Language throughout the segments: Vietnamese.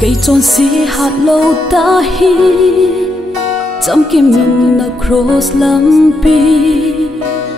cây tròn xì hạt lâu ta hi chấm kim min na cross lắm pi.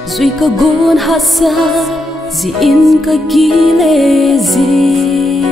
Duy có gôn hạt xa dì in cái ký lệ gì,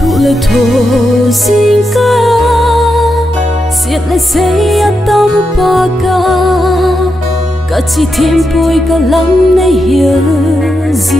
thu le tho sing ca xiết lại xây a à tâm pa ca. Cả chỉ thêm vui cái lắm này hiểu gì?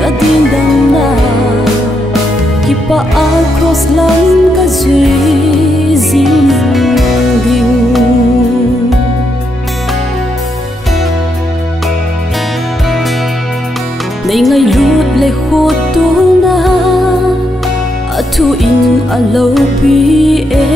Kadindang na pa across line ka zui zin ding nei ngai lut le khu tu na a thu in a lo pi e.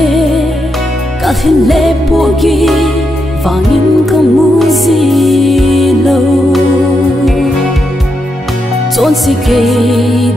Ka hin le pu gi vangin ka mu chon si ke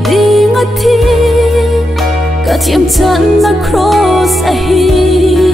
ding a thi. Cả tiệm chân na cross a hi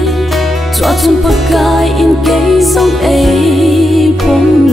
cho chung bậc gai in cây sông ấy bông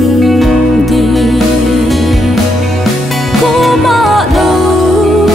đi. Cô mà đâu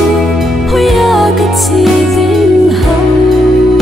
hoi à cái chi vinh hằng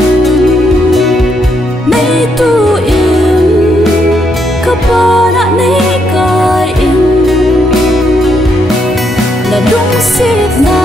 mấy tu Sirit na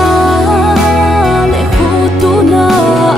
Lehuto na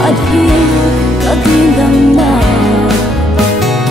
Adhil Katindang na.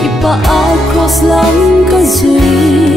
Kipaal cross lang kazui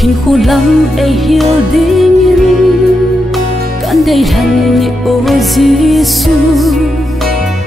hình khu lắm ai hiểu đi kan dei han ni o Giêsu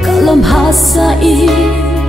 kalam hasa i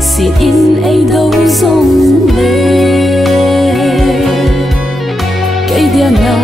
si in ai đâu zong le cây dia na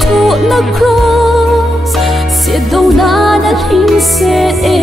thu na cross se đâu na na hin se e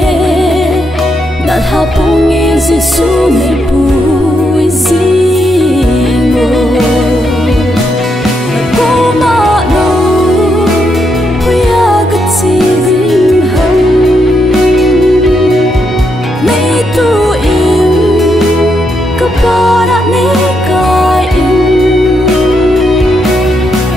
na ha pong e Giêsu me pu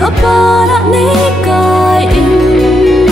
có ba đã nấy cài in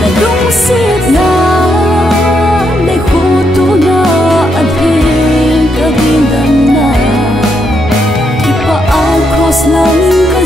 là đúng xịt nào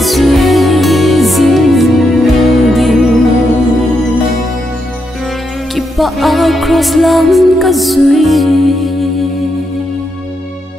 duy kipa across lắm cả duy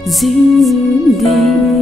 dinh 的